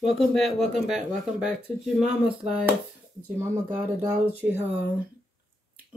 Welcome back, welcome back, welcome back to G Mama's Life. G Mama got a Dollar Tree haul.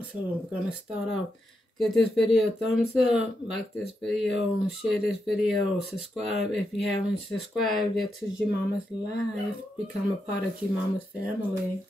So I'm gonna start off. Give this video a thumbs up, like this video, share this video, subscribe if you haven't subscribed yet to G Mama's Life. Become a part of G Mama's family.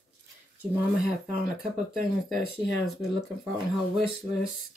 G Mama have found a couple things that she has been looking for on her wish list,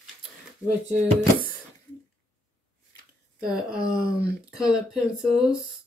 which is the um, color pencils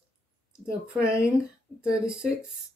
the Prang 36.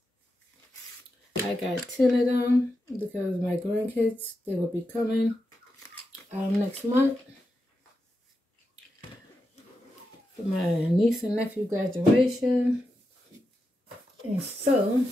I got 10 of them because my grandkids, they will be coming um, next month for my niece and nephew graduation. And so,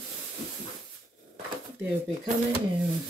they'll be coming and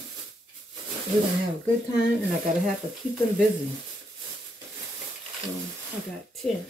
we're to have a good time and I got to have to keep them busy. So, I got 10.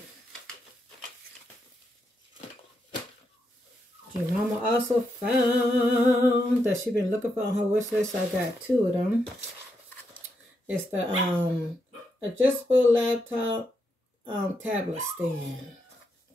Your mama also found that she been looking for on her wish list. I got two of them. It's the um adjustable laptop um tablet stand.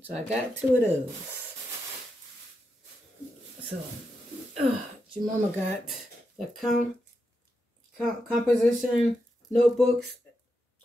So I got two of those. So uh, your mama got the comp, comp composition notebooks.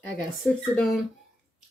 I got six of them.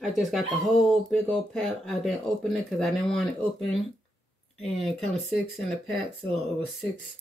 I just got the whole big old pack. I didn't open it because I didn't want it open and it comes six in a pack, so it was six.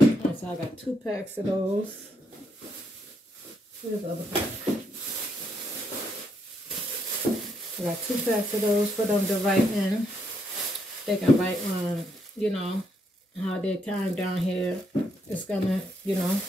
And so I got two packs of those. Where's the other pack? I got two packs of those for them to write in. They can write on, you know, how their time down here is gonna, you know,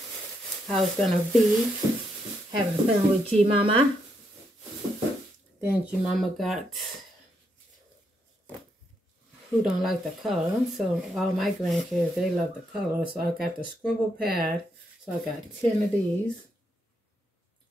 how it's gonna be. Having fun with G Mama. Then G Mama got who don't like the color. So all my grandkids, they love the color. So I got the scribble pad. So I got 10 of these.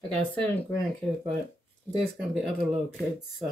I got seven grandkids, but there's going to be other little kids. So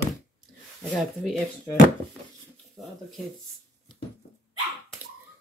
I got three extra for other kids.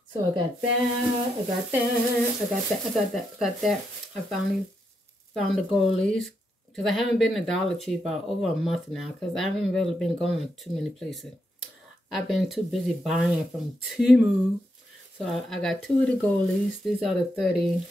So I got that, I got that, I got that, I got that, I got that. I finally found the goalies. Because I haven't been to Dollar Tree about over a month now. Because I haven't really been going too many places. I've been too busy buying from Temu. So I, got two of the goalies. These are the 30.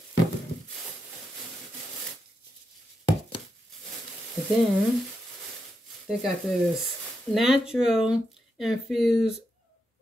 And then they got this natural infused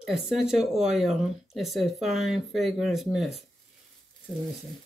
essential oil. It says fine fragrance mist. So let me see.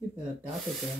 You better adopt it, girl.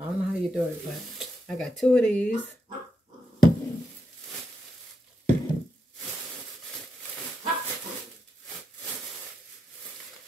I don't know how you do it, but I got two of these.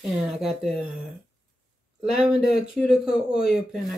And I got the lavender cuticle oil pen.